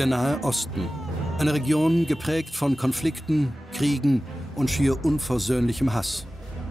Der Nahe Osten. Eine Region geprägt von Konflikten, Kriegen und schier unversöhnlichem Hass.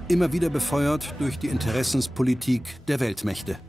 Immer wieder befeuert durch die Interessenspolitik der Weltmächte.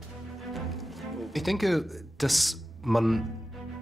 Ich denke, dass man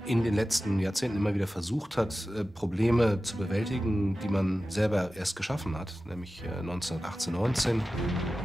in den letzten Jahrzehnten immer wieder versucht hat, äh, Probleme zu bewältigen, die man selber erst geschaffen hat, nämlich 1918, äh, 19.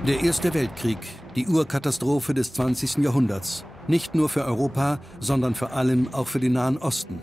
Der Erste Weltkrieg, die Urkatastrophe des 20. Jahrhunderts. Nicht nur für Europa, sondern vor allem auch für den Nahen Osten.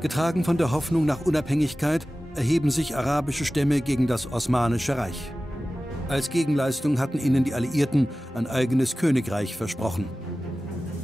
Getragen von der Hoffnung nach Unabhängigkeit erheben sich arabische Stämme gegen das Osmanische Reich. Als Gegenleistung hatten ihnen die Alliierten ein eigenes Königreich versprochen.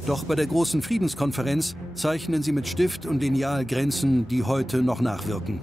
Doch bei der großen Friedenskonferenz zeichnen sie mit Stift und Lineal Grenzen, die heute noch nachwirken.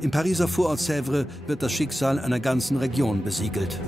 Im Pariser Vorort Sèvres wird das Schicksal einer ganzen Region besiegelt.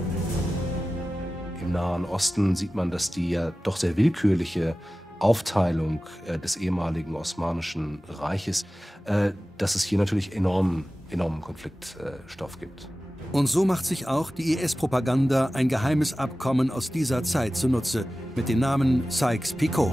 Im Nahen Osten sieht man, dass die ja doch sehr willkürliche Aufteilung äh, des ehemaligen Osmanischen Reiches, äh, dass es hier natürlich enormen, enormen Konfliktstoff gibt. Und so macht sich auch die IS-Propaganda ein geheimes Abkommen aus dieser Zeit zunutze mit dem Namen Sykes-Picot.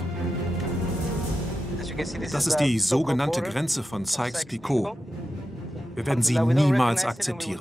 Das ist die sogenannte Grenze von Sykes-Picot. Wir werden sie niemals akzeptieren.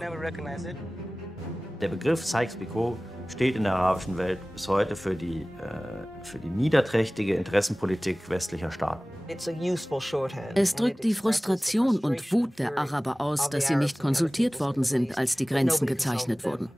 Der Begriff Sykes-Picot steht in der arabischen Welt bis heute für die, äh, für die niederträchtige Interessenpolitik westlicher Staaten. Es drückt die Frustration und Wut der Araber aus, dass sie nicht konsultiert worden sind, als die Grenzen gezeichnet wurden.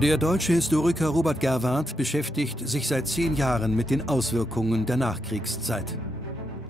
Der deutsche Historiker Robert Gerwart beschäftigt sich seit zehn Jahren mit den Auswirkungen der Nachkriegszeit.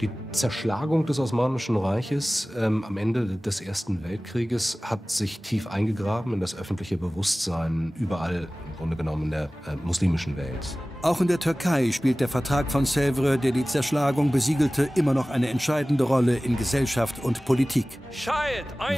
Die Zerschlagung des Osmanischen Reiches ähm, am Ende des Ersten Weltkrieges hat sich tief eingegraben in das öffentliche Bewusstsein überall im Grunde genommen in der äh, muslimischen Welt. Auch in der Türkei spielt der Vertrag von Sèvres, der die Zerschlagung besiegelte, immer noch eine entscheidende Rolle in Gesellschaft und Politik.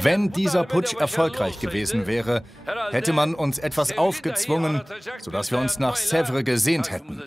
Wenn dieser Putsch erfolgreich gewesen wäre, hätte man uns etwas aufgezwungen, sodass wir uns nach Sèvres gesehnt hätten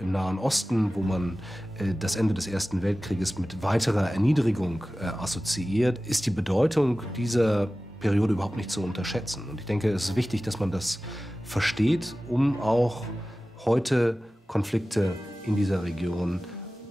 im Nahen Osten, wo man äh, das Ende des Ersten Weltkrieges mit weiterer Erniedrigung äh, assoziiert, ist die Bedeutung dieser Periode überhaupt nicht zu unterschätzen. Und ich denke, es ist wichtig, dass man das versteht, um auch heute Konflikte in dieser Region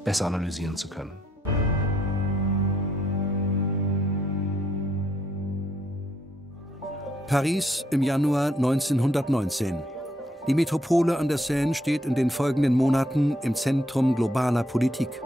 besser analysieren zu können. Paris im Januar 1919. Die Metropole an der Seine steht in den folgenden Monaten im Zentrum globaler Politik.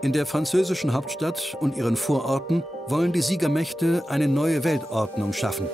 In der französischen Hauptstadt und ihren Vororten wollen die Siegermächte eine neue Weltordnung schaffen.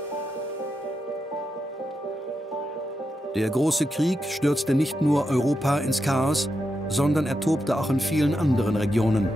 Der große Krieg stürzte nicht nur Europa ins Chaos, sondern er tobte auch in vielen anderen Regionen.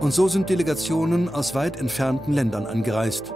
Und so sind Delegationen aus weit entfernten Ländern angereist.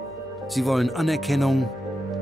Sie wollen Anerkennung,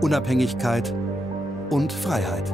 Unabhängigkeit und Freiheit.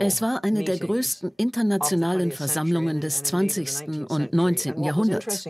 Es war eine der größten internationalen Versammlungen des 20. und 19. Jahrhunderts.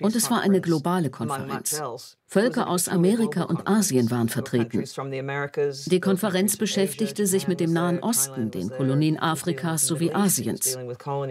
Und es war eine globale Konferenz. Völker aus Amerika und Asien waren vertreten. Die Konferenz beschäftigte sich mit dem Nahen Osten, den Kolonien Afrikas sowie Asiens.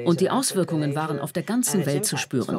Und die Auswirkungen waren auf der ganzen Welt zu spüren.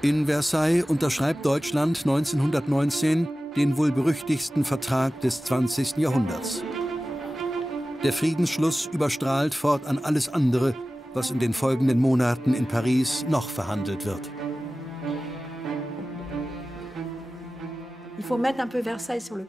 In Versailles unterschreibt Deutschland 1919 den wohl berüchtigsten Vertrag des 20. Jahrhunderts. Der Friedensschluss überstrahlt fortan alles andere, was in den folgenden Monaten in Paris noch verhandelt wird.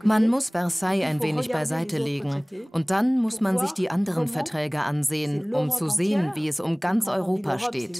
Man muss Versailles ein wenig beiseite legen und dann muss man sich die anderen Verträge ansehen, um zu sehen, wie es um ganz Europa steht.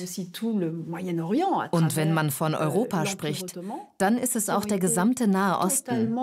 Und wenn man von Europa spricht, dann ist es auch der gesamte Nahe Osten.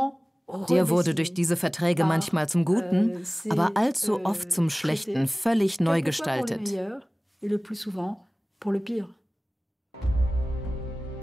Der wurde durch diese Verträge manchmal zum Guten, aber allzu oft zum Schlechten völlig neu gestaltet.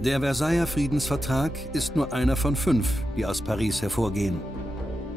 Der Versailler Friedensvertrag ist nur einer von fünf, die aus Paris hervorgehen.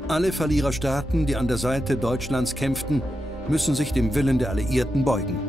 Alle Verliererstaaten, die an der Seite Deutschlands kämpften, müssen sich dem Willen der Alliierten beugen.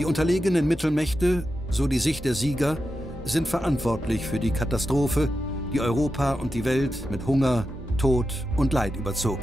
Die unterlegenen Mittelmächte, so die Sicht der Sieger, sind verantwortlich für die Katastrophe, die Europa und die Welt mit Hunger, Tod und Leid überzog.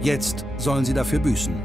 Jetzt sollen sie dafür büßen.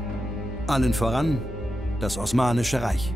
Allen voran das Osmanische Reich.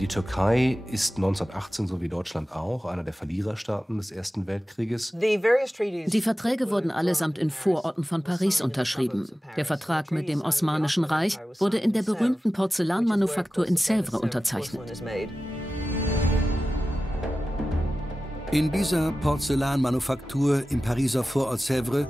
Die Türkei ist 1918, so wie Deutschland auch, einer der Verliererstaaten des Ersten Weltkrieges. Die Verträge wurden allesamt in Vororten von Paris unterschrieben. Der Vertrag mit dem Osmanischen Reich wurde in der berühmten Porzellanmanufaktur in Sèvres unterzeichnet. In dieser Porzellanmanufaktur im Pariser Vorort Sèvres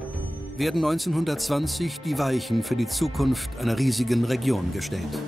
werden 1920 die Weichen für die Zukunft einer riesigen Region gestellt.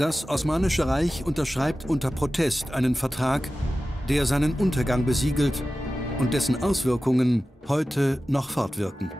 Das Osmanische Reich unterschreibt unter Protest einen Vertrag, der seinen Untergang besiegelt und dessen Auswirkungen heute noch fortwirken.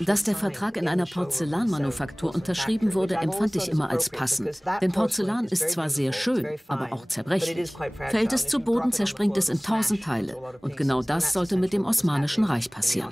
Dass der Vertrag in einer Porzellanmanufaktur unterschrieben wurde, empfand ich immer als passend. Denn Porzellan ist zwar sehr schön, aber auch zerbrechlich. Fällt es zu Boden, zerspringt es in tausend Teile. Und genau das sollte mit dem Osmanischen Reich passieren.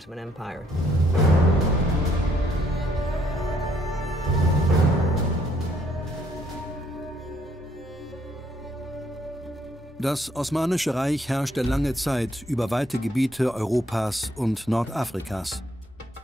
Das Osmanische Reich herrschte lange Zeit über weite Gebiete Europas und Nordafrikas.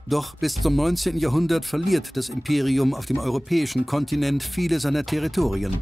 Doch bis zum 19. Jahrhundert verliert das Imperium auf dem europäischen Kontinent viele seiner Territorien.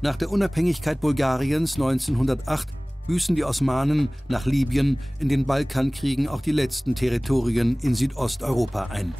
Nach der Unabhängigkeit Bulgariens 1908 büßen die Osmanen nach Libyen in den Balkankriegen auch die letzten Territorien in Südosteuropa ein.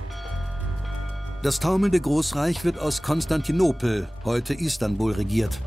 Das taumelnde Großreich wird aus Konstantinopel, heute Istanbul, regiert.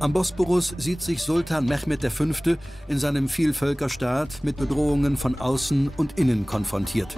Am Bosporus sieht sich Sultan Mehmed V. in seinem Vielvölkerstaat mit Bedrohungen von außen und innen konfrontiert.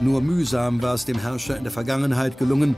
Nur mühsam war es dem Herrscher in der Vergangenheit gelungen,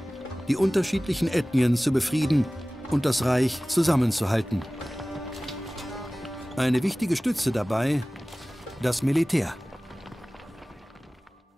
die unterschiedlichen Ethnien zu befrieden und das Reich zusammenzuhalten. Eine wichtige Stütze dabei das Militär.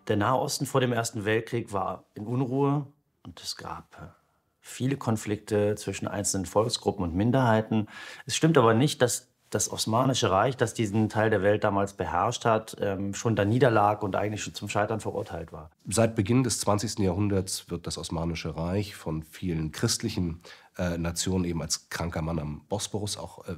Der Nahe Osten vor dem Ersten Weltkrieg war in Unruhe und es gab viele Konflikte zwischen einzelnen Volksgruppen und Minderheiten. Es stimmt aber nicht, dass das Osmanische Reich, das diesen Teil der Welt damals beherrscht hat, ähm, schon da niederlag und eigentlich schon zum Scheitern verurteilt war. Seit Beginn des 20. Jahrhunderts wird das Osmanische Reich von vielen christlichen äh, Nationen eben als kranker Mann am Bosporus auch äh,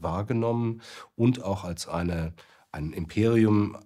wahrgenommen und auch als eine, ein Imperium,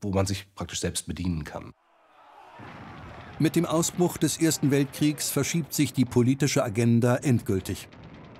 wo man sich praktisch selbst bedienen kann. Mit dem Ausbruch des Ersten Weltkriegs verschiebt sich die politische Agenda endgültig.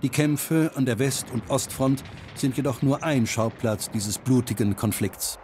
Die Kämpfe an der West- und Ostfront sind jedoch nur ein Schauplatz dieses blutigen Konflikts.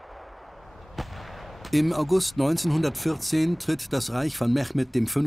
Im August 1914 tritt das Reich von Mehmed V.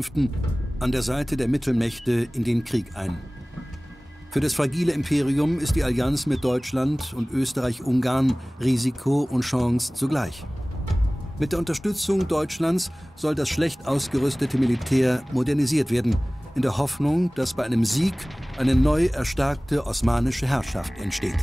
an der Seite der Mittelmächte in den Krieg ein. Für das fragile Imperium ist die Allianz mit Deutschland und Österreich-Ungarn Risiko und Chance zugleich. Mit der Unterstützung Deutschlands soll das schlecht ausgerüstete Militär modernisiert werden, in der Hoffnung, dass bei einem Sieg eine neu erstarkte osmanische Herrschaft entsteht.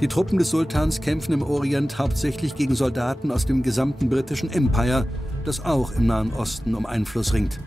Die Truppen des Sultans kämpfen im Orient hauptsächlich gegen Soldaten aus dem gesamten britischen Empire, das auch im Nahen Osten um Einfluss ringt.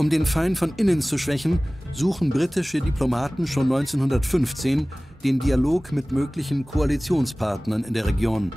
Um den Feind von innen zu schwächen, suchen britische Diplomaten schon 1915 den Dialog mit möglichen Koalitionspartnern in der Region.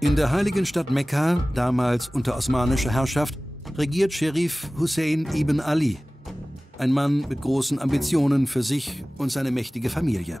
In der heiligen Stadt Mekka, damals unter osmanischer Herrschaft, regiert Sherif Hussein ibn Ali, ein Mann mit großen Ambitionen für sich und seine mächtige Familie.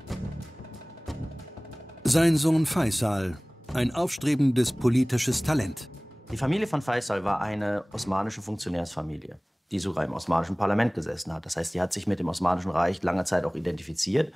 Sein Sohn Faisal, ein aufstrebendes politisches Talent. Die Familie von Faisal war eine osmanische Funktionärsfamilie, die sogar im osmanischen Parlament gesessen hat. Das heißt, die hat sich mit dem Osmanischen Reich lange Zeit auch identifiziert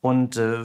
und äh,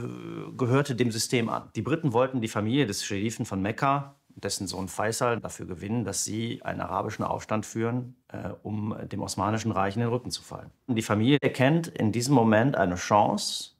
gehörte dem System an. Die Briten wollten die Familie des Scherifen von Mekka, dessen Sohn Faisal, dafür gewinnen, dass sie einen arabischen Aufstand führen, äh, um dem Osmanischen Reich in den Rücken zu fallen. Und die Familie erkennt in diesem Moment eine Chance,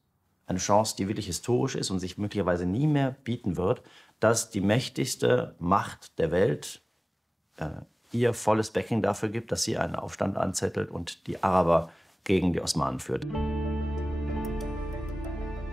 eine Chance, die wirklich historisch ist und sich möglicherweise nie mehr bieten wird, dass die mächtigste Macht der Welt äh, ihr volles Backing dafür gibt, dass sie einen Aufstand anzettelt und die Araber gegen die Osmanen führt.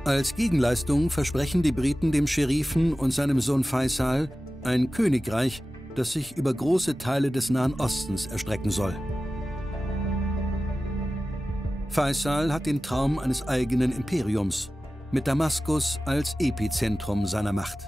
Als Gegenleistung versprechen die Briten dem Scherifen und seinem Sohn Faisal ein Königreich, das sich über große Teile des Nahen Ostens erstrecken soll. Faisal hat den Traum eines eigenen Imperiums, mit Damaskus als Epizentrum seiner Macht.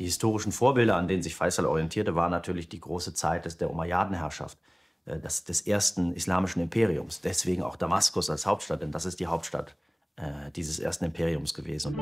Die historischen Vorbilder, an denen sich Faisal orientierte, waren natürlich die große Zeit der Umayyadenherrschaft. Äh, des, des ersten islamischen Imperiums. Deswegen auch Damaskus als Hauptstadt, denn das ist die Hauptstadt äh, dieses ersten Imperiums gewesen.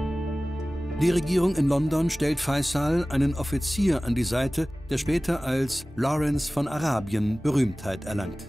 Die Regierung in London stellt Faisal einen Offizier an die Seite, der später als Lawrence von Arabien Berühmtheit erlangt.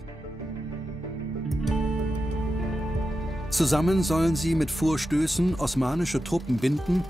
Zusammen sollen sie mit Vorstößen osmanische Truppen binden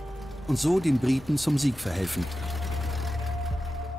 und so den Briten zum Sieg verhelfen.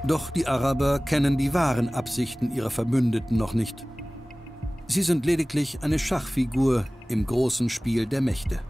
Doch die Araber kennen die wahren Absichten ihrer Verbündeten noch nicht. Sie sind lediglich eine Schachfigur im großen Spiel der Mächte.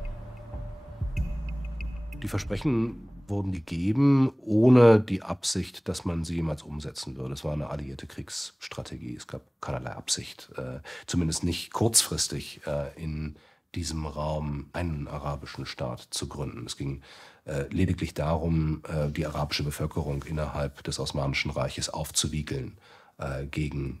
Die Versprechen wurden gegeben, ohne die Absicht, dass man sie jemals umsetzen würde. Es war eine alliierte Kriegsstrategie. Es gab keinerlei Absicht, äh, zumindest nicht kurzfristig äh, in diesem Raum einen arabischen Staat zu gründen. Es ging äh, lediglich darum, äh, die arabische Bevölkerung innerhalb des Osmanischen Reiches aufzuwiegeln äh, gegen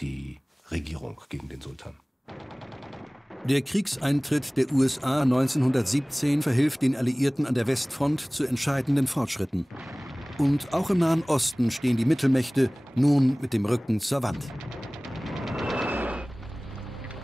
die Regierung, gegen den Sultan. Der Kriegseintritt der USA 1917 verhilft den Alliierten an der Westfront zu entscheidenden Fortschritten. Und auch im Nahen Osten stehen die Mittelmächte nun mit dem Rücken zur Wand.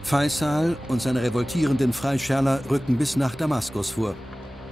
Faisal und seine revoltierenden Freischärler rücken bis nach Damaskus vor.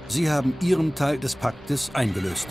Sie haben ihren Teil des Paktes eingelöst.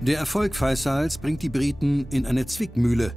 Der Erfolg Faisals bringt die Briten in eine Zwickmühle,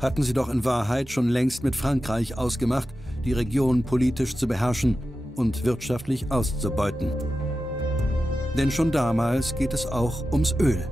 hatten sie doch in Wahrheit schon längst mit Frankreich ausgemacht, die Region politisch zu beherrschen und wirtschaftlich auszubeuten. Denn schon damals geht es auch ums Öl.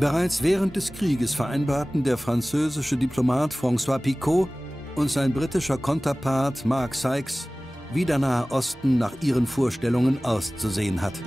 Bereits während des Krieges vereinbarten der französische Diplomat François Picot und sein britischer Konterpart Mark Sykes, wie der Nahe Osten nach ihren Vorstellungen auszusehen hat.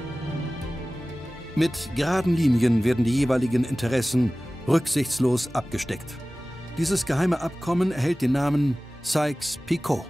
Mit geraden Linien werden die jeweiligen Interessen rücksichtslos abgesteckt. Dieses geheime Abkommen erhält den Namen Sykes-Picot.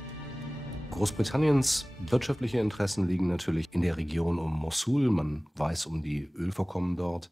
Großbritanniens wirtschaftliche Interessen liegen natürlich in der Region um Mosul. Man weiß um die Ölvorkommen dort.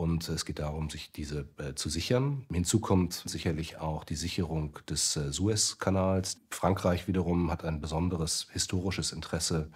Und es geht darum, sich diese äh, zu sichern. Hinzu kommt sicherlich auch die Sicherung des äh, Suezkanals. Frankreich wiederum hat ein besonderes historisches Interesse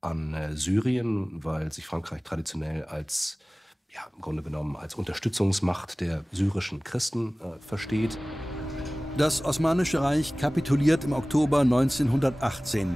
an äh, Syrien, weil sich Frankreich traditionell als ja, im Grunde genommen als Unterstützungsmacht der syrischen Christen äh, versteht. Das Osmanische Reich kapituliert im Oktober 1918.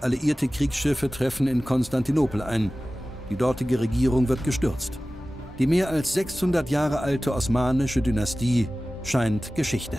Alliierte Kriegsschiffe treffen in Konstantinopel ein. Die dortige Regierung wird gestürzt. Die mehr als 600 Jahre alte osmanische Dynastie scheint Geschichte.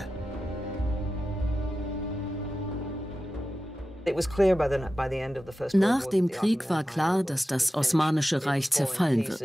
Nach dem Krieg war klar, dass das Osmanische Reich zerfallen wird.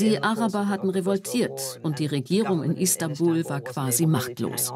Die Araber hatten revoltiert und die Regierung in Istanbul war quasi machtlos.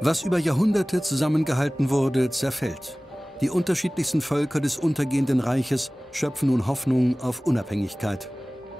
Was über Jahrhunderte zusammengehalten wurde, zerfällt. Die unterschiedlichsten Völker des untergehenden Reiches schöpfen nun Hoffnung auf Unabhängigkeit.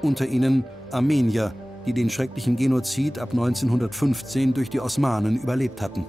Unter ihnen Armenier, die den schrecklichen Genozid ab 1915 durch die Osmanen überlebt hatten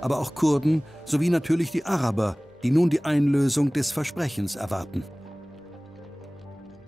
aber auch Kurden sowie natürlich die Araber, die nun die Einlösung des Versprechens erwarten.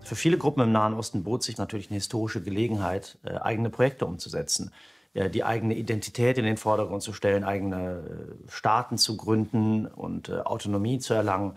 Für viele Gruppen im Nahen Osten bot sich natürlich eine historische Gelegenheit, äh, eigene Projekte umzusetzen, die eigene Identität in den Vordergrund zu stellen, eigene äh, Staaten zu gründen und äh, Autonomie zu erlangen.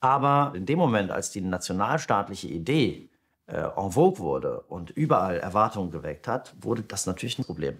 Aber in dem Moment, als die nationalstaatliche Idee en vogue wurde und überall Erwartungen geweckt hat, wurde das natürlich ein Problem.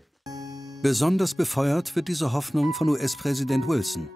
Besonders befeuert wird diese Hoffnung von US-Präsident Wilson.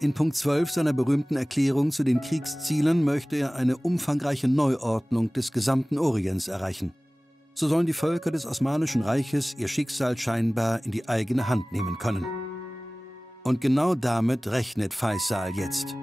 In Punkt 12 seiner berühmten Erklärung zu den Kriegszielen möchte er eine umfangreiche Neuordnung des gesamten Orients erreichen. So sollen die Völker des Osmanischen Reiches ihr Schicksal scheinbar in die eigene Hand nehmen können. Und genau damit rechnet Faisal jetzt.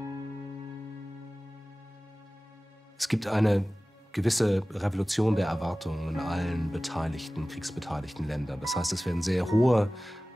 Es gibt eine gewisse Revolution der Erwartungen in allen beteiligten, kriegsbeteiligten Ländern. Das heißt, es werden sehr hohe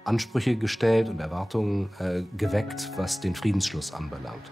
Ansprüche gestellt und Erwartungen äh, geweckt, was den Friedensschluss anbelangt.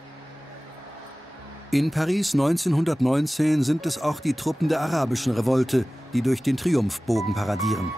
In Paris 1919 sind es auch die Truppen der arabischen Revolte, die durch den Triumphbogen paradieren.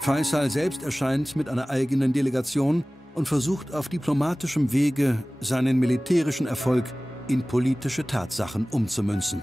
Faisal selbst erscheint mit einer eigenen Delegation und versucht auf diplomatischem Wege seinen militärischen Erfolg in politische Tatsachen umzumünzen.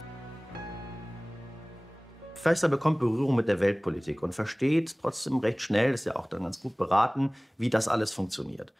Feister bekommt Berührung mit der Weltpolitik und versteht trotzdem recht schnell, ist ja auch dann ganz gut beraten, wie das alles funktioniert.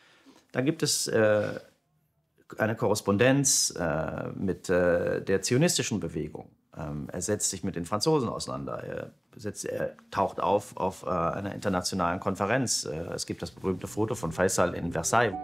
Dann gibt es äh, eine Korrespondenz äh, mit äh, der zionistischen Bewegung. Ähm, er setzt sich mit den Franzosen auseinander. Er setzt, er taucht auf auf äh, einer internationalen Konferenz. Äh, es gibt das berühmte Foto von Faisal in Versailles.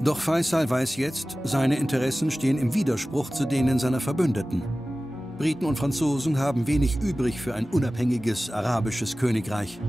Doch Faisal weiß jetzt, seine Interessen stehen im Widerspruch zu denen seiner Verbündeten. Briten und Franzosen haben wenig übrig für ein unabhängiges arabisches Königreich.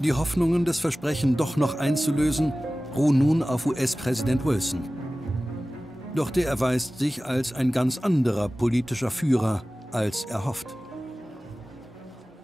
Die Hoffnungen, das Versprechen doch noch einzulösen, ruhen nun auf US-Präsident Wilson. Doch der erweist sich als ein ganz anderer politischer Führer, als erhofft.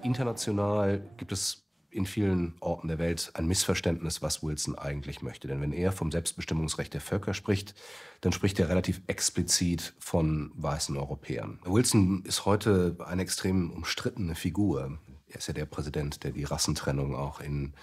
International gibt es in vielen Orten der Welt ein Missverständnis, was Wilson eigentlich möchte. Denn wenn er vom Selbstbestimmungsrecht der Völker spricht, dann spricht er relativ explizit von weißen Europäern. Wilson ist heute eine extrem umstrittene Figur. Er ist ja der Präsident, der die Rassentrennung auch in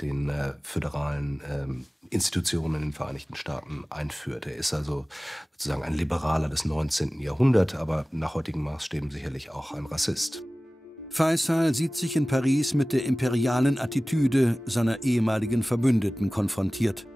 den äh, föderalen ähm, Institutionen in den Vereinigten Staaten einführt. Er ist also sozusagen ein Liberaler des 19. Jahrhunderts, aber nach heutigen Maßstäben sicherlich auch ein Rassist. Faisal sieht sich in Paris mit der imperialen Attitüde seiner ehemaligen Verbündeten konfrontiert.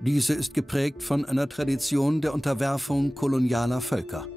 Diese ist geprägt von einer Tradition der Unterwerfung kolonialer Völker.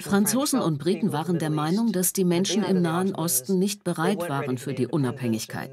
Franzosen und Briten waren der Meinung, dass die Menschen im Nahen Osten nicht bereit waren für die Unabhängigkeit.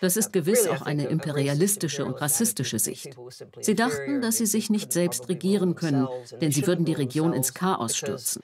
Das ist gewiss auch eine imperialistische und rassistische Sicht. Sie dachten, dass sie sich nicht selbst regieren können, denn sie würden die Region ins Chaos stürzen.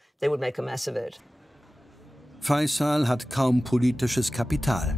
Faisal hat kaum politisches Kapital.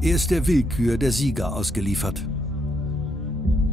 Er ist der Willkür der Sieger ausgeliefert.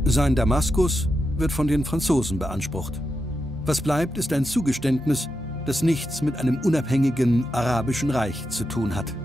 Sein Damaskus wird von den Franzosen beansprucht. Was bleibt, ist ein Zugeständnis, das nichts mit einem unabhängigen arabischen Reich zu tun hat.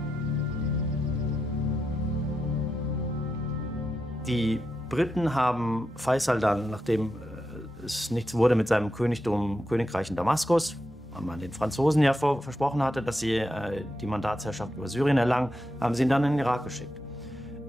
Die Briten haben Faisal dann, nachdem äh, es nichts wurde mit seinem Königtum, Königreich in Damaskus, weil man den Franzosen ja versprochen hatte, dass sie äh, die Mandatsherrschaft über Syrien erlangen, haben sie ihn dann in den Irak geschickt,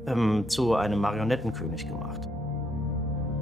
ähm, zu einem Marionettenkönig gemacht.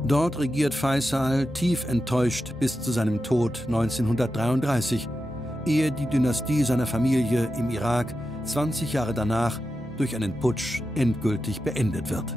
Dort regiert Faisal tief enttäuscht bis zu seinem Tod 1933, ehe die Dynastie seiner Familie im Irak 20 Jahre danach durch einen Putsch endgültig beendet wird.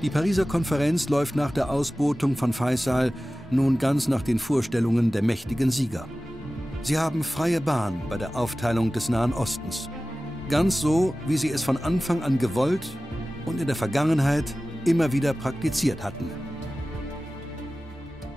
Die Pariser Konferenz läuft nach der Ausbotung von Faisal nun ganz nach den Vorstellungen der mächtigen Sieger. Sie haben freie Bahn bei der Aufteilung des Nahen Ostens. Ganz so, wie sie es von Anfang an gewollt und in der Vergangenheit immer wieder praktiziert hatten.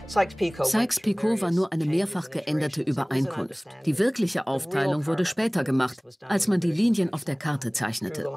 Sykes-Picot war nur eine mehrfach geänderte Übereinkunft. Die wirkliche Aufteilung wurde später gemacht, als man die Linien auf der Karte zeichnete.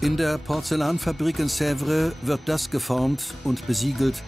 In der Porzellanfabrik in Sèvres wird das geformt und besiegelt,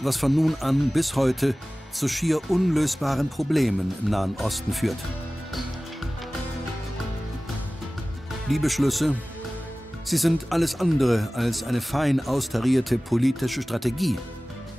was von nun an bis heute zu schier unlösbaren Problemen im Nahen Osten führt. Die Beschlüsse, sie sind alles andere als eine fein austarierte politische Strategie,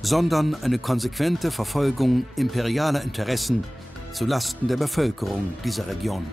sondern eine konsequente Verfolgung imperialer Interessen zu Lasten der Bevölkerung dieser Region.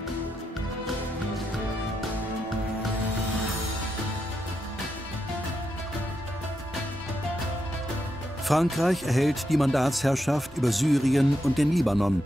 Frankreich erhält die Mandatsherrschaft über Syrien und den Libanon.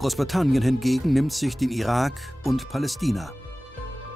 Großbritannien hingegen nimmt sich den Irak und Palästina.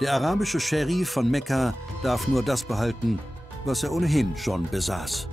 Der arabische Scherif von Mekka darf nur das behalten, was er ohnehin schon besaß.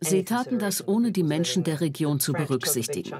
Sie taten das, ohne die Menschen der Region zu berücksichtigen.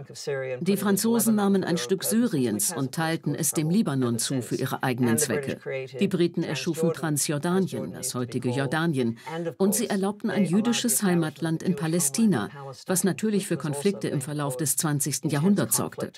Die Franzosen nahmen ein Stück Syriens und teilten es dem Libanon zu für ihre eigenen Zwecke. Die Briten erschufen Transjordanien, das heutige Jordanien, und sie erlaubten ein jüdisches Heimatland in Palästina, was natürlich für Konflikte im Verlauf des 20. Jahrhunderts sorgte.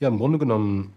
Ja, im Grunde genommen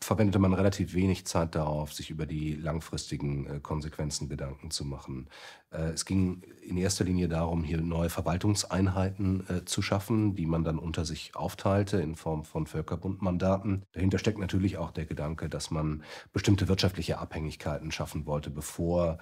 verwendete man relativ wenig Zeit darauf, sich über die langfristigen äh, Konsequenzen Gedanken zu machen. Äh, es ging in erster Linie darum, hier neue Verwaltungseinheiten äh, zu schaffen, die man dann unter sich aufteilte in Form von Völkerbundmandaten. Dahinter steckt natürlich auch der Gedanke, dass man bestimmte wirtschaftliche Abhängigkeiten schaffen wollte, bevor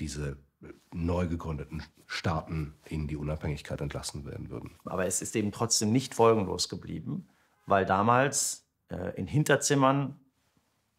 diese neu gegründeten Staaten in die Unabhängigkeit entlassen werden würden. Aber es ist eben trotzdem nicht folgenlos geblieben weil damals äh, in Hinterzimmern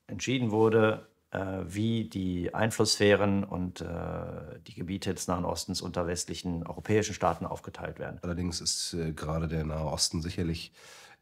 entschieden wurde, äh, wie die Einflusssphären und äh, die Gebiete des Nahen Ostens unter westlichen europäischen Staaten aufgeteilt werden. Allerdings ist äh, gerade der Nahe Osten sicherlich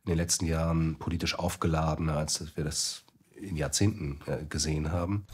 in den letzten Jahren politisch aufgeladener, als wir das in Jahrzehnten gesehen haben.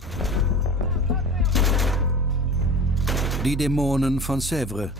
Die Dämonen von Sèvres.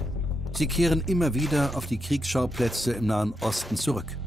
Sie kehren immer wieder auf die Kriegsschauplätze im Nahen Osten zurück.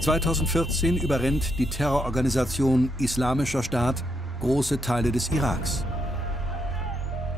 2014 überrennt die Terrororganisation Islamischer Staat große Teile des Iraks.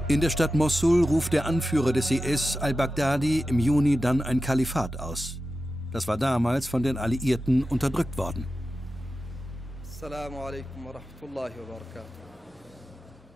In der Stadt Mossul ruft der Anführer des IS al-Baghdadi im Juni dann ein Kalifat aus. Das war damals von den Alliierten unterdrückt worden. Assalamu alaikum wa rahmatullahi wa barakatuh.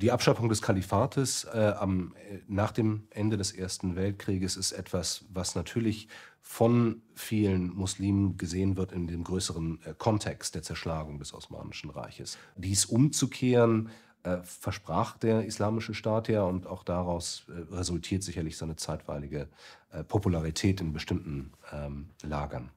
Die Abschaffung des Kalifates äh, am, äh, nach dem Ende des Ersten Weltkrieges ist etwas, was natürlich von vielen Muslimen gesehen wird in dem größeren äh, Kontext der Zerschlagung des Osmanischen Reiches. Dies umzukehren, äh, versprach der Islamische Staat ja und auch daraus äh, resultiert sicherlich seine zeitweilige äh, Popularität in bestimmten ähm, Lagern.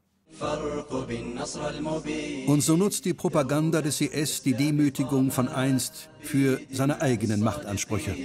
Und so nutzt die Propaganda des IS die Demütigung von einst für seine eigenen Machtansprüche.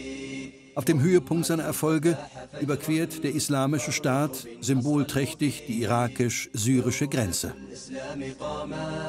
Auf dem Höhepunkt seiner Erfolge überquert der Islamische Staat symbolträchtig die irakisch-syrische Grenze.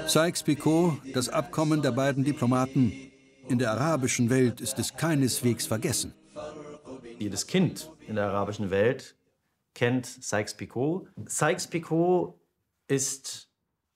Sykes-Picot, das Abkommen der beiden Diplomaten, in der arabischen Welt ist es keineswegs vergessen. Jedes Kind in der arabischen Welt kennt Sykes-Picot. Sykes-Picot ist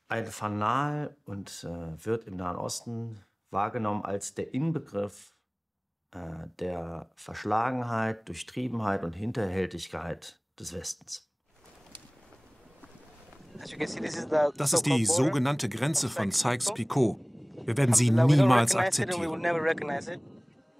ein Fanal und äh, wird im Nahen Osten wahrgenommen als der Inbegriff äh, der Verschlagenheit, Durchtriebenheit und Hinterhältigkeit des Westens. Das ist die sogenannte Grenze von Sykes-Picot. Wir werden sie niemals akzeptieren.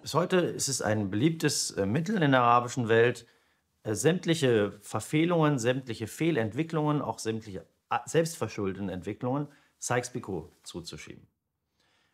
Bis heute ist es ein beliebtes äh, Mittel in der arabischen Welt, äh, sämtliche Verfehlungen, sämtliche Fehlentwicklungen, auch sämtliche selbstverschuldeten Entwicklungen Sykes-Picot zuzuschieben.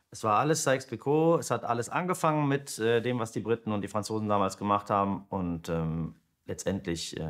Es war alles Sykes-Picot, es hat alles angefangen mit äh, dem, was die Briten und die Franzosen damals gemacht haben und ähm, letztendlich äh,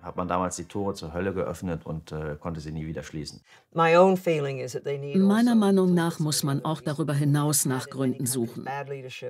hat man damals die Tore zur Hölle geöffnet und äh, konnte sie nie wieder schließen. Meiner also Meinung nach muss man auch darüber hinaus nach Gründen suchen.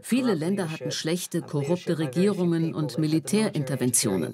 Viele Länder hatten schlechte, korrupte Regierungen und Militärinterventionen.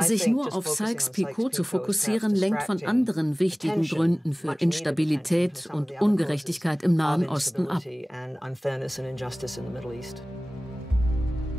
Sich nur auf Sykes-Picot zu fokussieren, lenkt von anderen wichtigen Gründen für Instabilität und Ungerechtigkeit im Nahen Osten ab.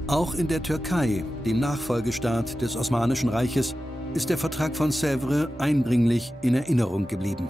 Auch in der Türkei, dem Nachfolgestaat des Osmanischen Reiches, ist der Vertrag von Sèvres eindringlich in Erinnerung geblieben.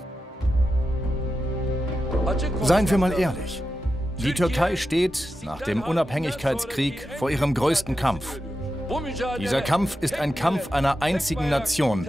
Seien wir mal ehrlich. Die Türkei steht nach dem Unabhängigkeitskrieg vor ihrem größten Kampf. Dieser Kampf ist ein Kampf einer einzigen Nation,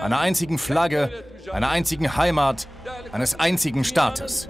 einer einzigen Flagge, einer einzigen Heimat, eines einzigen Staates.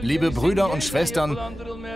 Liebe Brüder und Schwestern,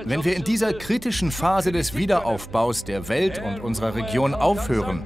wenn wir in dieser kritischen Phase des Wiederaufbaus der Welt und unserer Region aufhören,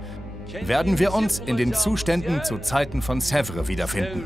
werden wir uns in den Zuständen zu Zeiten von Sèvres wiederfinden.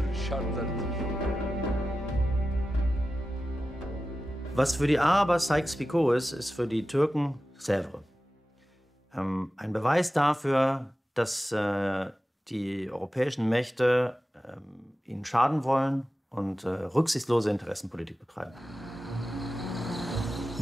Was für die Araber Sykes-Picot ist, ist für die Türken Sèvres. Ähm, ein Beweis dafür, dass äh, die europäischen Mächte ähm, ihnen schaden wollen und äh, rücksichtslose Interessenpolitik betreiben.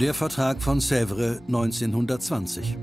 Der Vertrag von Sèvres 1920.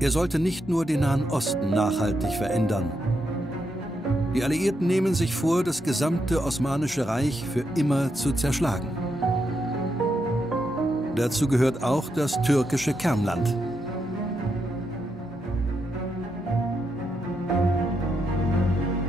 Er sollte nicht nur den Nahen Osten nachhaltig verändern. Die Alliierten nehmen sich vor, das gesamte Osmanische Reich für immer zu zerschlagen. Dazu gehört auch das türkische Kernland.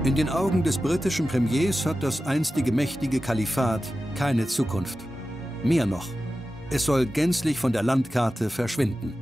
In den Augen des britischen Premiers hat das einstige mächtige Kalifat keine Zukunft. Mehr noch, es soll gänzlich von der Landkarte verschwinden.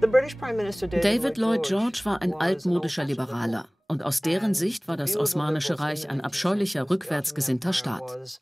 David Lloyd George war ein altmodischer Liberaler und aus deren Sicht war das Osmanische Reich ein abscheulicher, rückwärtsgesinnter Staat. Also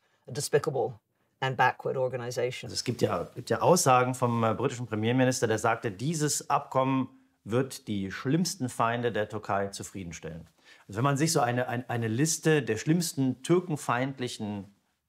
es gibt ja, gibt ja Aussagen vom äh, britischen Premierminister, der sagte, dieses Abkommen wird die schlimmsten Feinde der Türkei zufriedenstellen. Also wenn man sich so eine, eine, eine Liste der schlimmsten türkenfeindlichen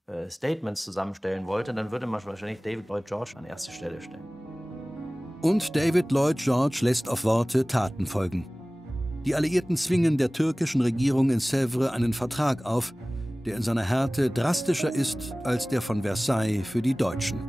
äh, Statements zusammenstellen wollte, dann würde man wahrscheinlich David Lloyd George an erste Stelle stellen. Und David Lloyd George lässt auf Worte Taten folgen. Die Alliierten zwingen der türkischen Regierung in Sèvres einen Vertrag auf, der in seiner Härte drastischer ist als der von Versailles für die Deutschen.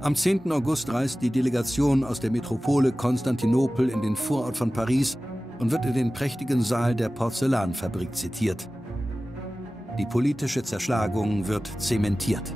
Am 10. August reist die Delegation aus der Metropole Konstantinopel in den Vorort von Paris und wird in den prächtigen Saal der Porzellanfabrik zitiert. Die politische Zerschlagung wird zementiert.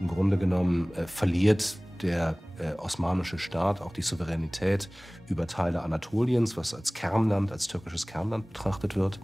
Im Grunde genommen äh, verliert der äh, osmanische Staat auch die Souveränität über Teile Anatoliens, was als Kernland, als türkisches Kernland betrachtet wird.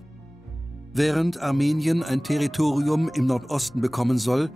Während Armenien ein Territorium im Nordosten bekommen soll,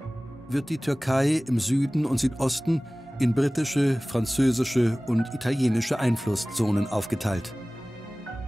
wird die Türkei im Süden und Südosten in britische, französische und italienische Einflusszonen aufgeteilt.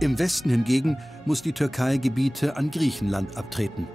Im Westen hingegen muss die Türkei Gebiete an Griechenland abtreten.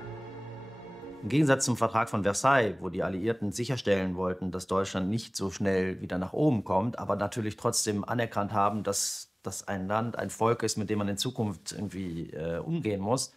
Im Gegensatz zum Vertrag von Versailles, wo die Alliierten sicherstellen wollten, dass Deutschland nicht so schnell wieder nach oben kommt, aber natürlich trotzdem anerkannt haben, dass das ein Land, ein Volk ist, mit dem man in Zukunft irgendwie äh, umgehen muss,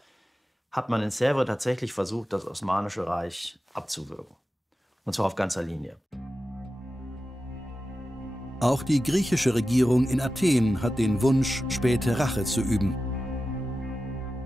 hat man in Sèvres tatsächlich versucht, das Osmanische Reich abzuwürgen. Und zwar auf ganzer Linie. Auch die griechische Regierung in Athen hat den Wunsch, späte Rache zu üben.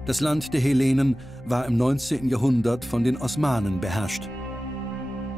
Das Land der Hellenen war im 19. Jahrhundert von den Osmanen beherrscht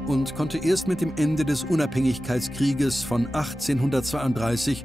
und konnte erst mit dem Ende des Unabhängigkeitskrieges von 1832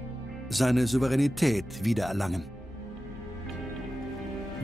seine Souveränität wiedererlangen.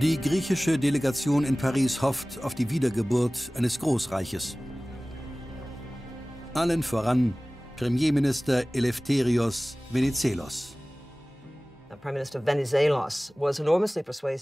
Die griechische Delegation in Paris hofft auf die Wiedergeburt eines Großreiches. Allen voran Premierminister Eleftherios Venizelos.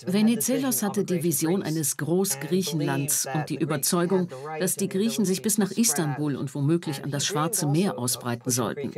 Venizelos hatte die Vision eines Großgriechenlands und die Überzeugung, dass die Griechen sich bis nach Istanbul und womöglich an das Schwarze Meer ausbreiten sollten.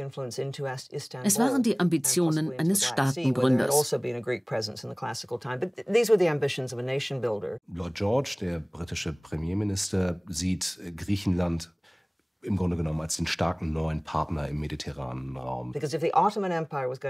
Es waren die Ambitionen eines Staatengründers. Also Lord George, der britische Premierminister, sieht Griechenland im Grunde genommen als den starken neuen Partner im mediterranen Raum.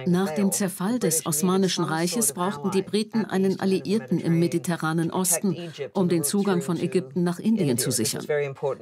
Nach dem Zerfall des Osmanischen Reiches brauchten die Briten einen Alliierten im mediterranen Osten, um den Zugang von Ägypten nach Indien zu sichern.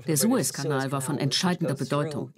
Der Suezkanal war von entscheidender Bedeutung.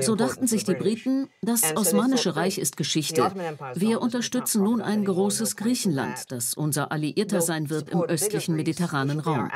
So dachten sich die Briten, das Osmanische Reich ist Geschichte. Wir unterstützen nun ein großes Griechenland, das unser Alliierter sein wird im östlichen mediterranen Raum.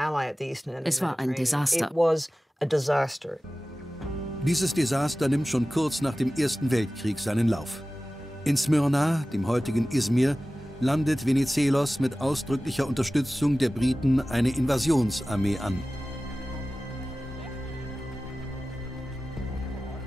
Es war ein Desaster. Dieses Desaster nimmt schon kurz nach dem Ersten Weltkrieg seinen Lauf. In Smyrna, dem heutigen Izmir, landet Venizelos mit ausdrücklicher Unterstützung der Briten eine Invasionsarmee an.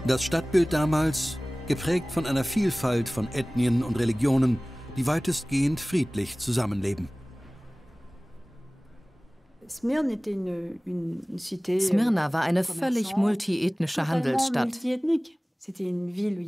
Das Stadtbild damals, geprägt von einer Vielfalt von Ethnien und Religionen, die weitestgehend friedlich zusammenleben. Smyrna war eine völlig multiethnische Handelsstadt.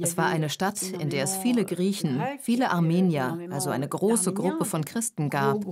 Es war eine Stadt, in der es viele Griechen, viele Armenier, also eine große Gruppe von Christen gab.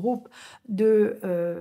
Euh,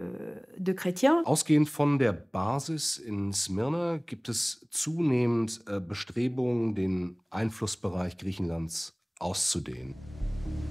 Ausgehend von der Basis in Smyrna gibt es zunehmend äh, Bestrebungen, den Einflussbereich Griechenlands auszudehnen.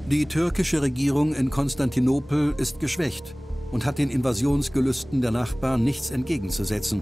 Die türkische Regierung in Konstantinopel ist geschwächt und hat den Invasionsgelüsten der Nachbarn nichts entgegenzusetzen.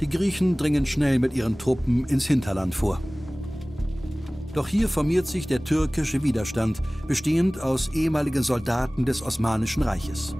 Die Griechen dringen schnell mit ihren Truppen ins Hinterland vor. Doch hier formiert sich der türkische Widerstand, bestehend aus ehemaligen Soldaten des Osmanischen Reiches.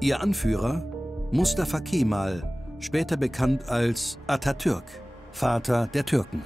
Ihr Anführer, Mustafa Kemal, später bekannt als Atatürk, Vater der Türken.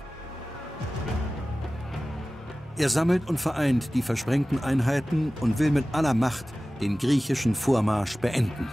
Er sammelt und vereint die versprengten Einheiten und will mit aller Macht den griechischen Vormarsch beenden.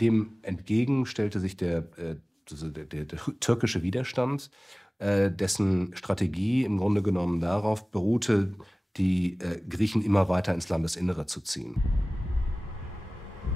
Dem entgegen stellte sich der, äh, der, der, der türkische Widerstand, äh, dessen Strategie im Grunde genommen darauf beruhte, die äh, Griechen immer weiter ins Landesinnere zu ziehen.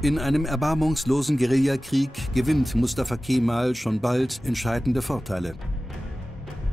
In einem erbarmungslosen Guerillakrieg gewinnt Mustafa Kemal schon bald entscheidende Vorteile.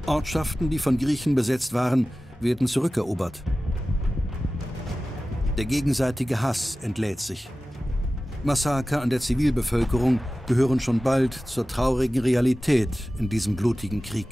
Ortschaften, die von Griechen besetzt waren, werden zurückerobert. Der gegenseitige Hass entlädt sich. Massaker an der Zivilbevölkerung gehören schon bald zur traurigen Realität in diesem blutigen Krieg.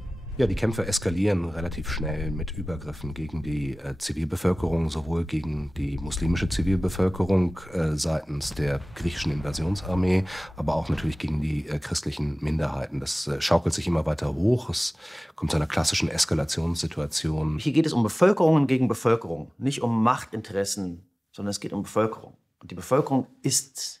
Ja, die Kämpfe eskalieren relativ schnell mit Übergriffen gegen die äh, Zivilbevölkerung, sowohl gegen die muslimische Zivilbevölkerung äh, seitens der griechischen Invasionsarmee, aber auch natürlich gegen die äh, christlichen Minderheiten. Das äh, schaukelt sich immer weiter hoch. Es kommt zu einer klassischen Eskalationssituation. Hier geht es um Bevölkerungen gegen Bevölkerung, nicht um Machtinteressen, sondern es geht um Bevölkerung. Und die Bevölkerung ist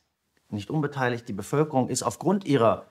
nicht unbeteiligt. Die Bevölkerung ist aufgrund ihrer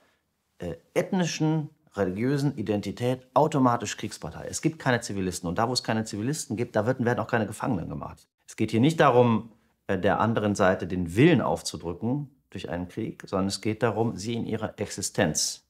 äh, ethnischen, religiösen Identität automatisch Kriegspartei. Es gibt keine Zivilisten. Und da, wo es keine Zivilisten gibt, da werden auch keine Gefangenen gemacht. Es geht hier nicht darum, äh, der anderen Seite den Willen aufzudrücken durch einen Krieg, sondern es geht darum, sie in ihrer Existenz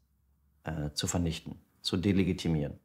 äh, zu vernichten, zu delegitimieren.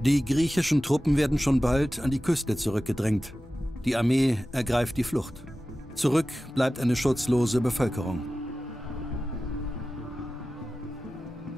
Die griechischen Truppen werden schon bald an die Küste zurückgedrängt. Die Armee ergreift die Flucht. Zurück bleibt eine schutzlose Bevölkerung.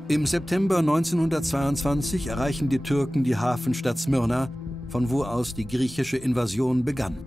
Im September 1922 erreichen die Türken die Hafenstadt Smyrna, von wo aus die griechische Invasion begann.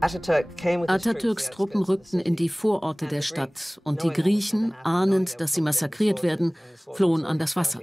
Atatürks Truppen rückten in die Vororte der Stadt und die Griechen, ahnend, dass sie massakriert werden, flohen an das Wasser.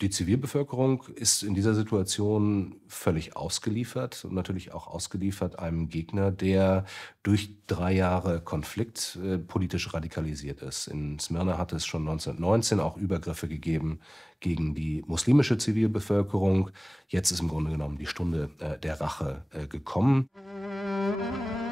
Die Zivilbevölkerung ist in dieser Situation völlig ausgeliefert und natürlich auch ausgeliefert einem Gegner, der durch drei Jahre Konflikt äh, politisch radikalisiert ist. In Smyrna hat es schon 1919 auch Übergriffe gegeben gegen die muslimische Zivilbevölkerung. Jetzt ist im Grunde genommen die Stunde äh, der Rache äh, gekommen.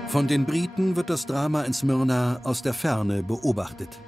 Von den Briten wird das Drama in Smyrna aus der Ferne beobachtet.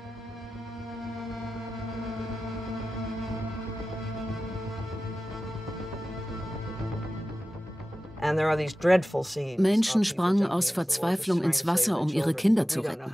Menschen sprangen aus Verzweiflung ins Wasser, um ihre Kinder zu retten.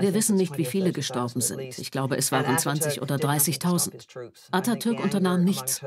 Wir wissen nicht, wie viele gestorben sind. Ich glaube, es waren 20 oder 30.000. Atatürk unternahm nichts.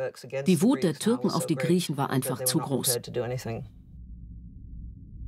Die Wut der Türken auf die Griechen war einfach zu groß.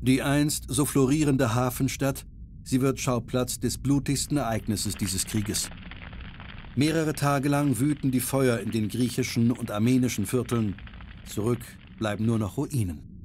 Die einst so florierende Hafenstadt, sie wird Schauplatz des blutigsten Ereignisses dieses Krieges. Mehrere Tage lang wüten die Feuer in den griechischen und armenischen Vierteln. Zurück bleiben nur noch Ruinen.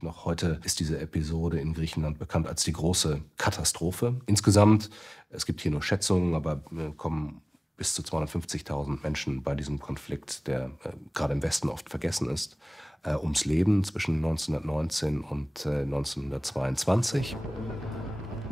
Noch heute ist diese Episode in Griechenland bekannt als die große Katastrophe. Insgesamt, es gibt hier nur Schätzungen, aber äh, kommen bis zu 250.000 Menschen bei diesem Konflikt, der äh, gerade im Westen oft vergessen ist, äh, ums Leben zwischen 1919 und äh, 1922.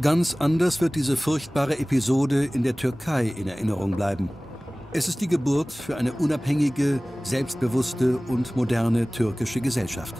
Ganz anders wird diese furchtbare Episode in der Türkei in Erinnerung bleiben. Es ist die Geburt für eine unabhängige, selbstbewusste und moderne türkische Gesellschaft.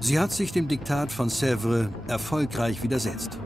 Sie hat sich dem Diktat von Sèvres erfolgreich widersetzt.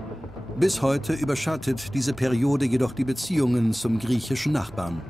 Bis heute überschattet diese Periode jedoch die Beziehungen zum griechischen Nachbarn.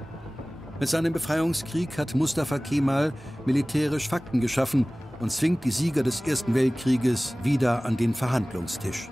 Mit seinem Befreiungskrieg hat Mustafa Kemal militärisch Fakten geschaffen und zwingt die Sieger des Ersten Weltkrieges wieder an den Verhandlungstisch.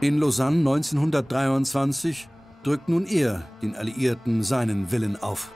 In Lausanne 1923 drückt nun er den Alliierten seinen Willen auf.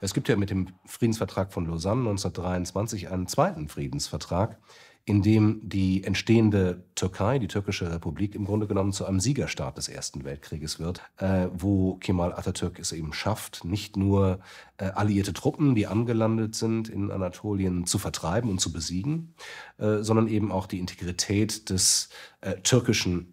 Es gibt ja mit dem Friedensvertrag von Lausanne 1923 einen zweiten Friedensvertrag, in dem die entstehende Türkei, die türkische Republik, im Grunde genommen zu einem Siegerstaat des Ersten Weltkrieges wird, äh, wo Kemal Atatürk es eben schafft, nicht nur äh, alliierte Truppen, die angelandet sind in Anatolien, zu vertreiben und zu besiegen, äh, sondern eben auch die Integrität des äh, türkischen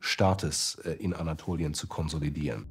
Staates äh, in Anatolien zu konsolidieren.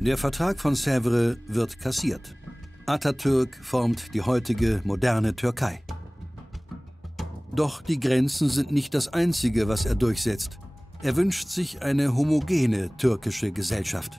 Der Vertrag von Sèvres wird kassiert. Atatürk formt die heutige moderne Türkei. Doch die Grenzen sind nicht das Einzige, was er durchsetzt. Er wünscht sich eine homogene türkische Gesellschaft.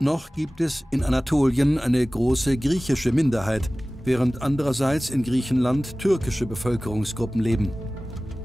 Noch gibt es in Anatolien eine große griechische Minderheit, während andererseits in Griechenland türkische Bevölkerungsgruppen leben.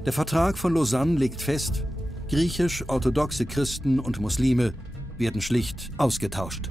Der Vertrag von Lausanne legt fest, griechisch-orthodoxe Christen und Muslime werden schlicht ausgetauscht.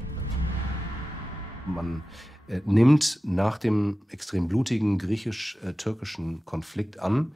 Man nimmt nach dem extrem blutigen griechisch-türkischen Konflikt an,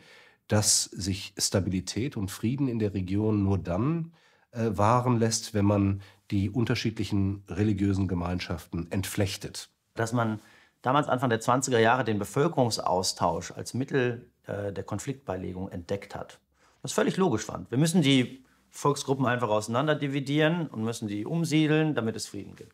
dass sich Stabilität und Frieden in der Region nur dann äh, wahren lässt, wenn man die unterschiedlichen religiösen Gemeinschaften entflechtet. Dass man damals Anfang der 20er Jahre den Bevölkerungsaustausch als Mittel äh, der Konfliktbeilegung entdeckt hat. Was völlig logisch fand. Wir müssen die Volksgruppen einfach auseinanderdividieren und müssen die umsiedeln, damit es Frieden gibt.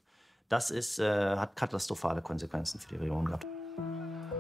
Das ist, äh, hat katastrophale Konsequenzen für die Region gehabt.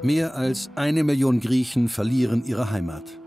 Mehr als eine Million Griechen verlieren ihre Heimat.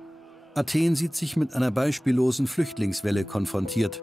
Athen sieht sich mit einer beispiellosen Flüchtlingswelle konfrontiert.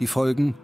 Die Folgen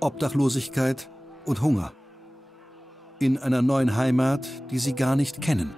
Obdachlosigkeit und Hunger. In einer neuen Heimat, die sie gar nicht kennen.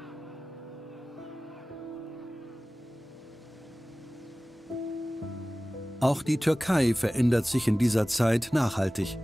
Auch die Türkei verändert sich in dieser Zeit nachhaltig.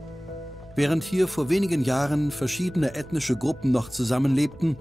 Während hier vor wenigen Jahren verschiedene ethnische Gruppen noch zusammenlebten,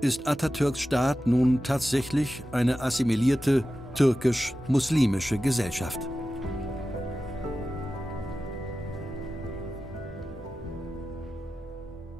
ist Atatürks Staat nun tatsächlich eine assimilierte türkisch-muslimische Gesellschaft.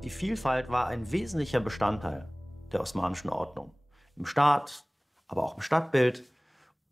Die Vielfalt war ein wesentlicher Bestandteil der osmanischen Ordnung. Im Staat, aber auch im Stadtbild.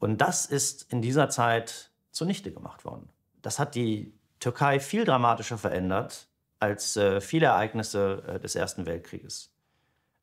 Und das ist in dieser Zeit zunichte gemacht worden. Das hat die Türkei viel dramatischer verändert als äh, viele Ereignisse äh, des Ersten Weltkrieges.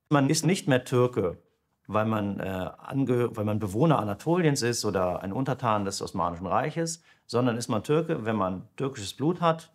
Man ist nicht mehr Türke, weil man, äh, weil man Bewohner Anatoliens ist oder ein Untertan des Osmanischen Reiches, sondern ist man Türke, wenn man türkisches Blut hat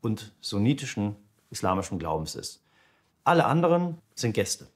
und sunnitischen islamischen Glaubens ist. Alle anderen sind Gäste.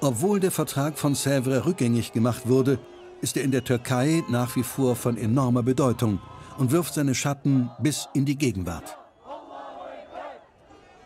Obwohl der Vertrag von Sèvres rückgängig gemacht wurde, ist er in der Türkei nach wie vor von enormer Bedeutung und wirft seine Schatten bis in die Gegenwart.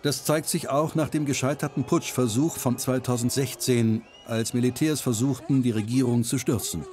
Das zeigt sich auch nach dem gescheiterten Putschversuch von 2016, als Militärs versuchten, die Regierung zu stürzen.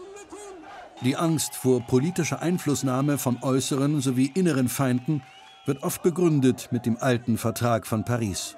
Die Angst vor politischer Einflussnahme von äußeren sowie inneren Feinden wird oft begründet mit dem alten Vertrag von Paris.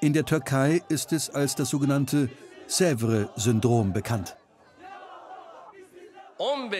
In der Türkei ist es als das sogenannte Sèvres-Syndrom bekannt.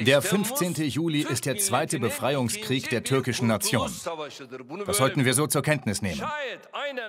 Der 15. Juli ist der zweite Befreiungskrieg der türkischen Nation. Das sollten wir so zur Kenntnis nehmen.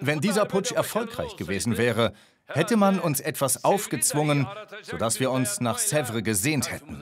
Wenn dieser Putsch erfolgreich gewesen wäre, hätte man uns etwas aufgezwungen, sodass wir uns nach Sèvres gesehnt hätten.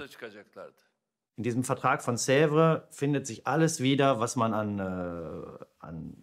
In diesem Vertrag von Sèvres findet sich alles wieder, was man an, äh, an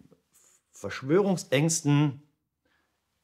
Verschwörungsängsten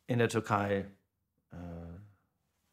in der Türkei äh,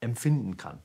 empfinden kann.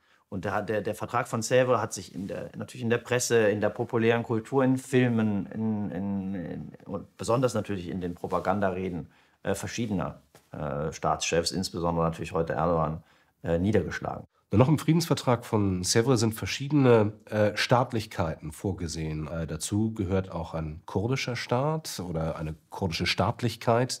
Und der, der, der Vertrag von Sèvres hat sich in der, natürlich in der Presse, in der populären Kultur, in Filmen, in, in, in, und besonders natürlich in den Propagandareden äh, verschiedener äh, Staatschefs, insbesondere natürlich heute Erdogan, äh, niedergeschlagen. Noch im Friedensvertrag von Sèvres sind verschiedene äh, Staatlichkeiten vorgesehen. Äh, dazu gehört auch ein kurdischer Staat oder eine kurdische Staatlichkeit.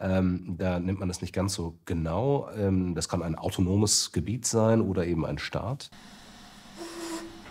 Ähm, da nimmt man es nicht ganz so genau. Ähm, das kann ein autonomes Gebiet sein oder eben ein Staat.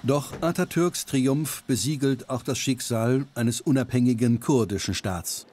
Doch Atatürks Triumph besiegelt auch das Schicksal eines unabhängigen kurdischen Staats.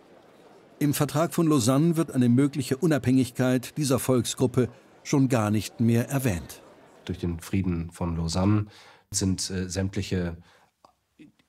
Im Vertrag von Lausanne wird eine mögliche Unabhängigkeit dieser Volksgruppe schon gar nicht mehr erwähnt durch den Frieden von Lausanne sind äh, sämtliche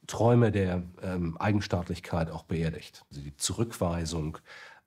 Träume der ähm, Eigenstaatlichkeit auch beerdigt. Also die Zurückweisung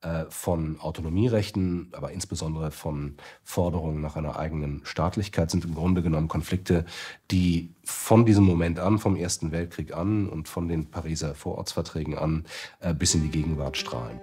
äh, von Autonomierechten, aber insbesondere von Forderungen nach einer eigenen Staatlichkeit sind im Grunde genommen Konflikte, die von diesem Moment an, vom Ersten Weltkrieg an und von den Pariser Vorortsverträgen an äh, bis in die Gegenwart strahlen.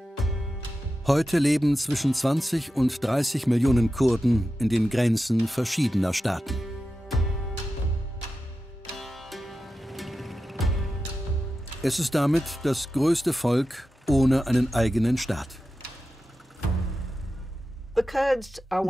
Heute leben zwischen 20 und 30 Millionen Kurden in den Grenzen verschiedener Staaten. Es ist damit das größte Volk ohne einen eigenen Staat.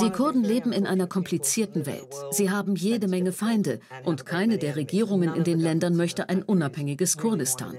Die Kurden leben in einer komplizierten Welt. Sie haben jede Menge Feinde und keine der Regierungen in den Ländern möchte ein unabhängiges Kurdistan.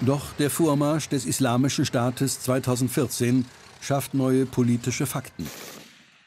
Doch der Vormarsch des Islamischen Staates 2014 schafft neue politische Fakten.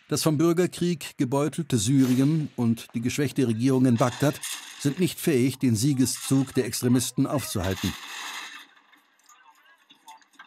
Das vom Bürgerkrieg gebeutelte Syrien und die geschwächte Regierung in Bagdad sind nicht fähig, den Siegeszug der Extremisten aufzuhalten.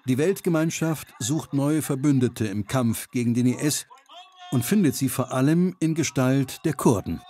Die Weltgemeinschaft sucht neue Verbündete im Kampf gegen den IS und findet sie vor allem in Gestalt der Kurden.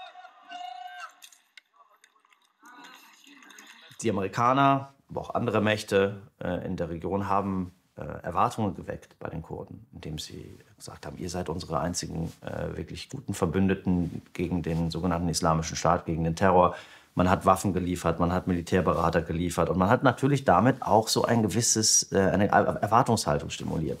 Die Amerikaner aber auch andere Mächte äh, in der Region haben äh, Erwartungen geweckt bei den Kurden, indem sie gesagt haben, ihr seid unsere einzigen äh, wirklich guten Verbündeten gegen den sogenannten Islamischen Staat, gegen den Terror. Man hat Waffen geliefert, man hat Militärberater geliefert und man hat natürlich damit auch so ein gewisses, äh, eine Erwartungshaltung stimuliert.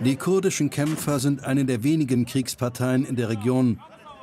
Die kurdischen Kämpfer sind eine der wenigen Kriegsparteien in der Region,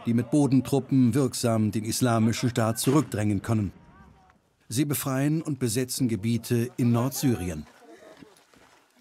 die mit Bodentruppen wirksam den islamischen Staat zurückdrängen können. Sie befreien und besetzen Gebiete in Nordsyrien.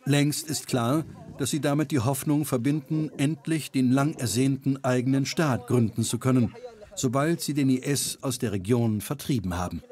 Längst ist klar, dass sie damit die Hoffnung verbinden, endlich den lang ersehnten eigenen Staat gründen zu können, sobald sie den IS aus der Region vertrieben haben.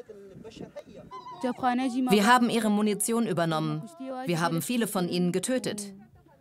Wir haben ihre Munition übernommen. Wir haben viele von ihnen getötet.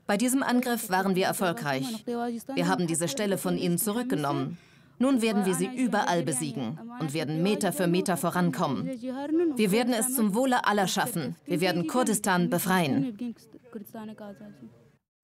Bei diesem Angriff waren wir erfolgreich. Wir haben diese Stelle von ihnen zurückgenommen. Nun werden wir sie überall besiegen und werden Meter für Meter vorankommen. Wir werden es zum Wohle aller schaffen. Wir werden Kurdistan befreien.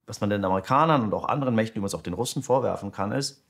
Was man den Amerikanern und auch anderen Mächten, übrigens auch den Russen vorwerfen kann, ist,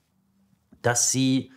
dass sie,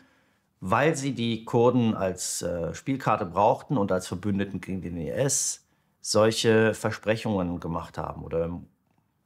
weil sie die Kurden als äh, Spielkarte brauchten und als Verbündeten gegen den IS, solche Versprechungen gemacht haben oder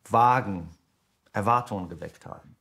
vagen Erwartungen geweckt haben.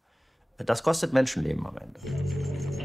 Das kostet Menschenleben am Ende.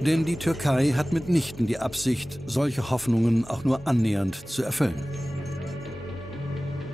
Denn die Türkei hat mitnichten die Absicht, solche Hoffnungen auch nur annähernd zu erfüllen.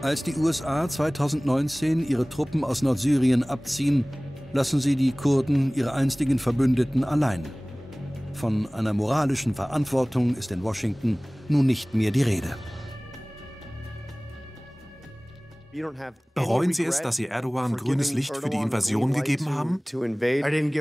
Als die USA 2019 ihre Truppen aus Nordsyrien abziehen, lassen sie die Kurden, ihre einstigen Verbündeten, allein. Von einer moralischen Verantwortung ist in Washington nun nicht mehr die Rede. Bereuen Sie es, dass Sie Erdogan grünes Licht für die Invasion gegeben haben?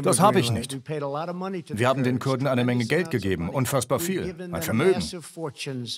Das habe ich nicht. Wir haben den Kurden eine Menge Geld gegeben, unfassbar viel, ein Vermögen.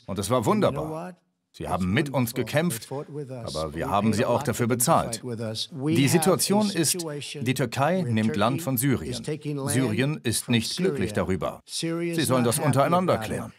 Und es war wunderbar. Sie haben mit uns gekämpft, aber wir haben sie auch dafür bezahlt. Die Situation ist, die Türkei nimmt Land von Syrien. Syrien ist nicht glücklich darüber. Sie sollen das untereinander klären.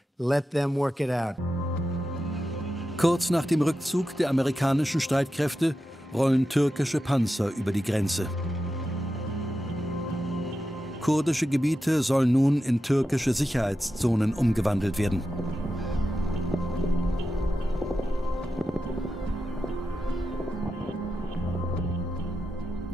Kurz nach dem Rückzug der amerikanischen Streitkräfte rollen türkische Panzer über die Grenze. Kurdische Gebiete sollen nun in türkische Sicherheitszonen umgewandelt werden.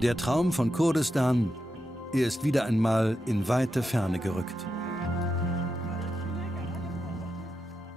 Der Traum von Kurdistan, er ist wieder einmal in weite Ferne gerückt.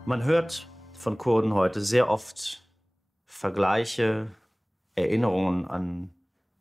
Man hört von Kurden heute sehr oft Vergleiche, Erinnerungen an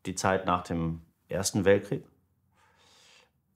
die Zeit nach dem Ersten Weltkrieg.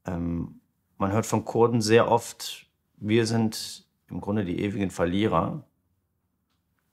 Ähm, man hört von Kurden sehr oft, wir sind im Grunde die ewigen Verlierer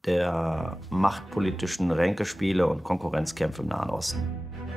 der machtpolitischen Ränkespiele und Konkurrenzkämpfe im Nahen Osten.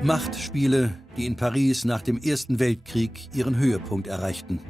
Machtspiele, die in Paris nach dem Ersten Weltkrieg ihren Höhepunkt erreichten.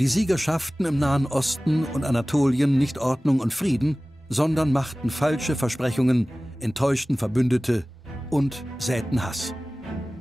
Die Sieger schafften im Nahen Osten und Anatolien nicht Ordnung und Frieden, sondern machten falsche Versprechungen, enttäuschten Verbündete und säten Hass.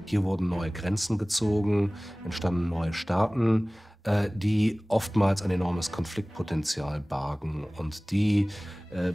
Hier wurden neue Grenzen gezogen, entstanden neue Staaten, äh, die oftmals ein enormes Konfliktpotenzial bargen und die, äh,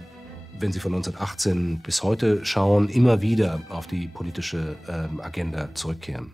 wenn Sie von 1918 bis heute schauen, immer wieder auf die politische ähm, Agenda zurückkehren.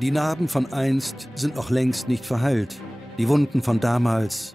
Die Narben von einst sind noch längst nicht verheilt. Die Wunden von damals,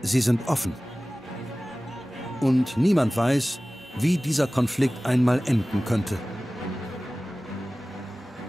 sie sind offen. Und niemand weiß, wie dieser Konflikt einmal enden könnte.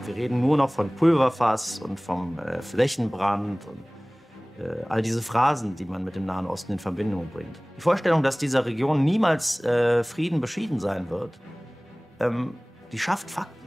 Wir reden nur noch von Pulverfass und vom äh, Flächenbrand und äh, all diese Phrasen, die man mit dem Nahen Osten in Verbindung bringt. Die Vorstellung, dass dieser Region niemals äh, Frieden beschieden sein wird, ähm, die schafft Fakten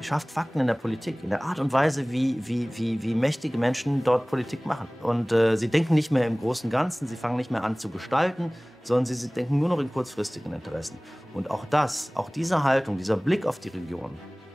schafft Fakten in der Politik, in der Art und Weise, wie, wie, wie, wie mächtige Menschen dort Politik machen. Und äh, sie denken nicht mehr im großen Ganzen, sie fangen nicht mehr an zu gestalten, sondern sie, sie denken nur noch in kurzfristigen Interessen. Und auch das, auch diese Haltung, dieser Blick auf die Region,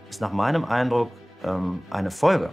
ist nach meinem Eindruck ähm, eine Folge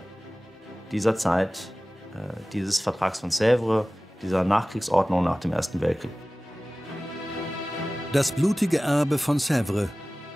dieser Zeit, äh, dieses Vertrags von Sèvres, dieser Nachkriegsordnung nach dem Ersten Weltkrieg. Das blutige Erbe von Sèvres,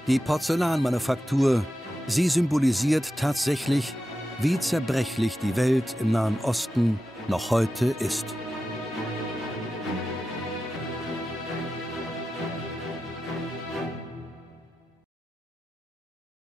die Porzellanmanufaktur, Sie symbolisiert tatsächlich, wie zerbrechlich die Welt im Nahen Osten noch heute ist.